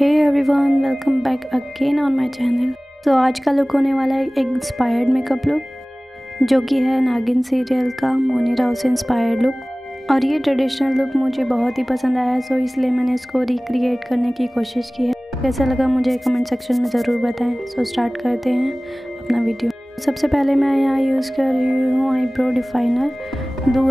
Hey everyone welcome back again on my channel तो आज का लुक होने वाला है एक इंस्पायर्ड मेकअप लुक जो कि है नागिन सीरियल का मोनी राव से इंस्पायर्ड लुक और ये ट्रेडिशनल लुक मुझे बहुत ही पसंद आया सो इसलिए मैंने इसको रिक्रिएट करने की कोशिश की है। कैसा लगा मुझे कमेंट सेक्शन में ज़रूर बताएँ। सो स्टार्ट करते हैं अपना वीडियो सबसे पहले मैं यहाँ यूज़ कर रही हूँ आईब्रो डिफाइनर डू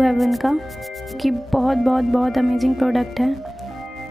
हेवन का, कि बहुत बहुत बहुत अमेजिंग प्रोडक्ट है।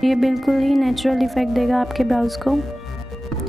ये बिल्कुल ही नेचुरल इफ़ेक्ट देगा आपके ब्राउज़ को।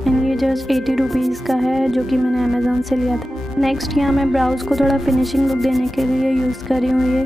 एंड ये जस्ट एटी रुपीज़ का है, जो कि मैंने अमेज़ोन से लिया था। नेक्स्ट यहाँ मैं ब्राउज़ को थोड़ा फिनिशिंग लुक देने के लिए यूज़ कर रही हूँ ये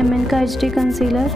एम एन का एच डी कंसीलर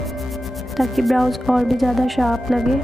ताकि ब्राउज़ और भी ज़्यादा शार्प लगे।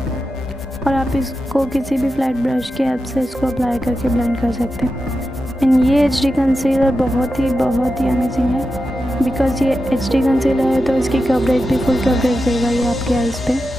और आप इसको किसी भी फ्लैट ब्रश के हेल्प से इसको अप्लाई करके ब्लेंड कर सकते हैं। एंड ये एच डी कंसीलर बहुत ही बहुत ही अमेजिंग है। बिकॉज़ ये एच डी कंसीलर है तो इसकी कवरेज भी फुल कवरेज देगा ये आपके आइज़ पे।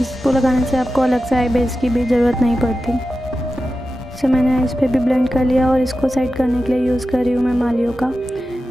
इसको लगाने से आपको अलग से आई बेस की भी ज़रूरत नहीं पड़ती। सो मैंने इस पर भी ब्लेंड कर लिया और इसको सेट करने के लिए यूज़ कर रही हूँ मैं मालियो का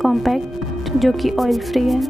कॉम्पैक्ट जो कि ऑयल फ्री है।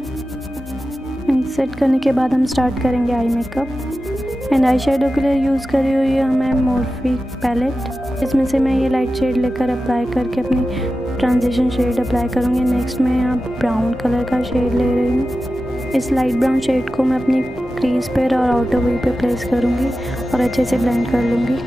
एंड सेट करने के बाद हम स्टार्ट करेंगे eye makeup and eye shadow के लिए यूज़ कर रही हूँ ये हमें मोरफी पैलेट इसमें से मैं ये लाइट शेड लेकर अप्लाई करके अपनी ट्रांजिशन शेड अप्लाई करूँगी। नेक्स्ट मैं यहाँ ब्राउन कलर का शेड ले रही हूँ। इस लाइट ब्राउन शेड को मैं अपनी क्रीज पर और आउटर वी पे प्लेस करूँगी और अच्छे से ब्लेंड कर लूँगी।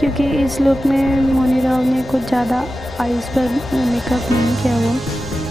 क्योंकि इस लुक में मोनी राव ने कुछ ज़्यादा आइज़ पर मेकअप नहीं किया हुआ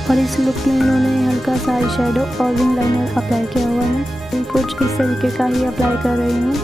और इस लुक में इन्होंने हल्का सा आई शेडो और विंग लाइनर अप्लाई किया हुआ है। कुछ इस तरीके का ही अप्लाई कर रही हूँ।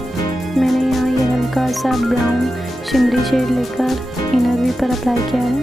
मैंने यहाँ ये हल्का सा ब्राउन शिमरी शेड लेकर इनर वी पर अप्लाई किया है।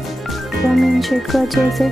तो हम इन शेड को अच्छे से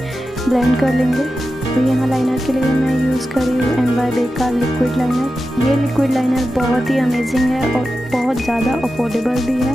ब्लेंड कर लेंगे। तो यहाँ लाइनर के लिए मैं यूज़ कर रही हूँ एन वाई बे का लिक्विड लाइनर ये लिक्विड लाइनर बहुत ही अमेजिंग है और बहुत ज़्यादा अफोर्डेबल भी है।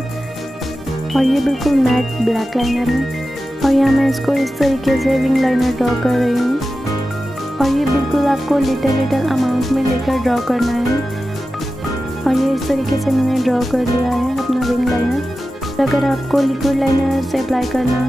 और ये बिल्कुल मैट ब्लैक लाइनर है। और यहाँ मैं इसको इस तरीके से विंग लाइनर ड्रॉ कर रही हूँ। और ये बिल्कुल आपको लिटल लिटल अमाउंट में लेकर ड्रॉ करना है। और ये इस तरीके से मैंने ड्रॉ कर लिया है अपना विंग लाइनर अगर आपको लिक्विड लाइनर से अप्लाई करना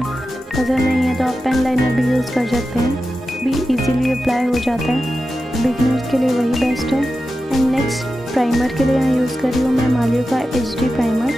पसंद नहीं है तो आप पेन लाइनर भी यूज़ कर सकते हैं। भी इजीली अप्लाई हो जाता है। बिगनर्स के लिए वही बेस्ट है। एंड नेक्स्ट प्राइमर के लिए यहाँ यूज़ कर रही हूँ मैं मालियो का एच डी प्राइमर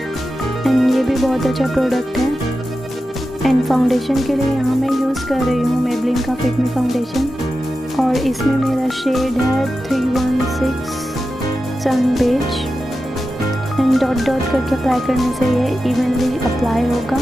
एंड ये भी बहुत अच्छा प्रोडक्ट है। एंड फाउंडेशन के लिए यहाँ मैं यूज़ कर रही हूँ मेबलिन का फिटमी फाउंडेशन और इसमें मेरा शेड है three one six sun beige and dot dot करके अप्लाई करने से ये इवनली अप्लाई होगा।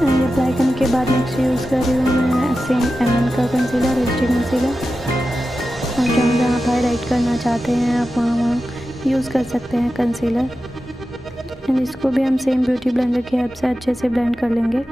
ये अप्लाई करने के बाद नेक्स्ट यूज़ कर रही हूँ मैं सेम एम का कंसीलर एच कंसीलर और जहाँ जहाँ आप हाईलाइट करना चाहते हैं, आप वहाँ वहाँ यूज़ कर सकते हैं कंसीलर एंड इसको भी हम सेम ब्यूटी ब्लेंडर की हेल्प से अच्छे से ब्लेंड कर लेंगे।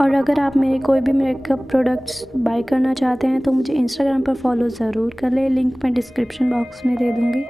और अगर आप मेरे कोई भी मेकअप प्रोडक्ट्स बाय करना चाहते हैं तो मुझे इंस्टाग्राम पर फॉलो ज़रूर कर ले। लिंक मैं डिस्क्रिप्शन बॉक्स में दे दूँगी।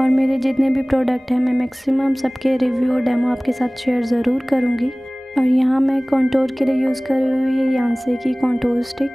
और मेरे जितने भी प्रोडक्ट हैं, मैं मैक्सिमम सबके रिव्यू और डेमो आपके साथ शेयर ज़रूर करूँगी। और यहाँ मैं कॉन्टोर के लिए यूज़ कर रही हूँ, ये यांसे की कॉन्टोर स्टिक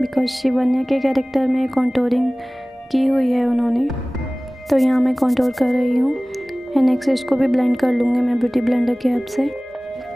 बिकॉज़ शिवन्या के कैरेक्टर में कॉन्टोरिंग की हुई है उन्होंने। तो यहाँ मैं कॉन्टोर कर रही हूँ एंड नेक्स्ट इसको भी ब्लेंड कर लूँगी मैं ब्यूटी ब्लेंडर की हेल्प से।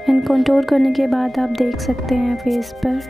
एंड कॉन्टोर करने के बाद आप देख सकते हैं फेस पर।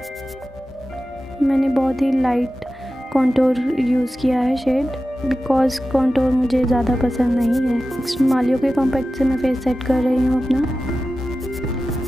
मैंने बहुत ही लाइट कॉन्टोर यूज़ किया है शेड बिकॉज़ कॉन्टोर मुझे ज़्यादा पसंद नहीं है। मालियों के कॉम्पैक्ट से मैं फेस सेट कर रही हूँ अपना।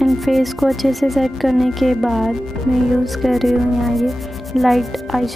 एंड फेस को अच्छे से सेट करने के बाद मैं यूज़ कर रही हूँ यहाँ ये लाइट आई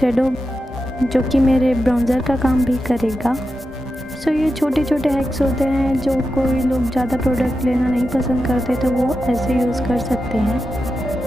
जो कि मेरे ब्राउज़र का काम भी करेगा। सो so, ये छोटे छोटे हैक्स होते हैं जो कोई लोग ज़्यादा प्रोडक्ट लेना नहीं पसंद करते तो वो ऐसे यूज़ कर सकते हैं।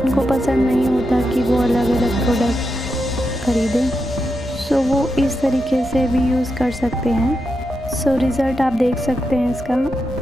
उनको पसंद नहीं होता कि वो अलग अलग प्रोडक्ट ख़रीदें। सो so, वो इस तरीके से भी यूज़ कर सकते हैं। सो so, रिज़ल्ट आप देख सकते हैं इसका।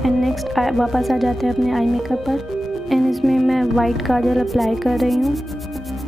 एंड नेक्स्ट वापस आ जाते हैं अपने आई मेकअप पर। एंड इसमें मैं वाइट काजल अप्लाई कर रही हूँ।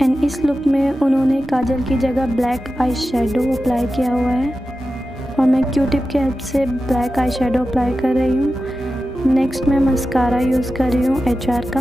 एंड इस लुक में उन्होंने काजल की जगह ब्लैक आई शेडो अप्लाई किया हुआ है। और मैं क्यू टिप के हेल्प से ब्लैक आई शेडो अप्लाई कर रही हूँ। नेक्स्ट मैं मस्कारा यूज़ कर रही हूँ एचआर का।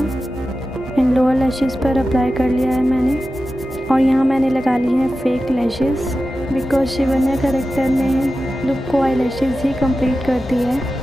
एंड लोअर लैशेज़ पर अप्लाई कर लिया है मैंने। और यहाँ मैंने लगा ली है fake lashes because Shivanya character में लुक को आई लैशेज़ ही कंप्लीट करती है।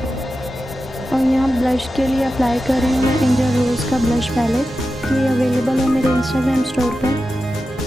और यहाँ ब्लश के लिए अप्लाई कर रही हूँ मैं इंजर रोज़ का ब्लश पैलेट ये अवेलेबल है मेरे इंस्टाग्राम स्टोर पर।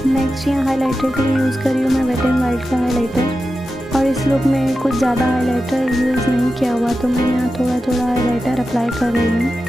नेक्स्ट यहाँ हाइलाइटर के लिए यूज़ कर रही हूँ मैं वेट एंड वाइट का हाइलाइटर और इस लुक में कुछ ज़्यादा हाइलाइटर यूज़ नहीं किया हुआ तो मैं यहाँ थोड़ा थोड़ा हाईलाइटर अप्लाई कर रही हूँ।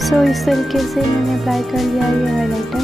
सो so, इस तरीके से मैंने अप्लाई कर लिया ये हाईलाइटर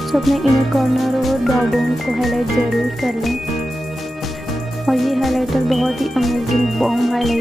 सो so, अपने इनर कॉर्नर और बाउबोन को हाईलाइट ज़रूर कर लें। और ये हाईलाइटर बहुत ही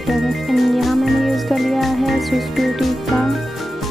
अमेजिंग बॉम हाईलाइटर है एंड यहाँ मैंने यूज़ कर लिया है स्विस ब्यूटी का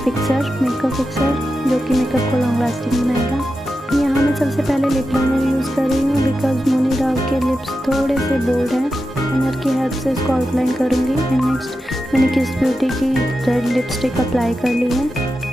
फिक्सर मेकअप फिक्सर जो कि मेकअप को लॉन्ग लास्टिंग बनाएगा। यहाँ मैं सबसे पहले लिप लाइनर यूज़ कर रही हूँ बिकॉज़ मोनी राव के लिप्स थोड़े से बोल्ड हैं। इनर की हेल्प से इसको आउटलाइन करूँगी। एंड नेक्स्ट मैंने किस ब्यूटी की रेड लिपस्टिक अप्लाई कर ली है।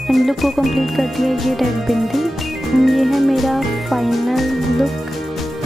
एंड लुक को कंप्लीट कर दिया ये रेड बिंदी। ये है मेरा फाइनल लुक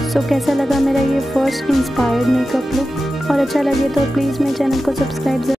सो so, कैसा लगा मेरा ये फ़र्स्ट इंस्पायर्ड मेकअप लुक और अच्छा लगे तो प्लीज़ मेरे चैनल को सब्सक्राइब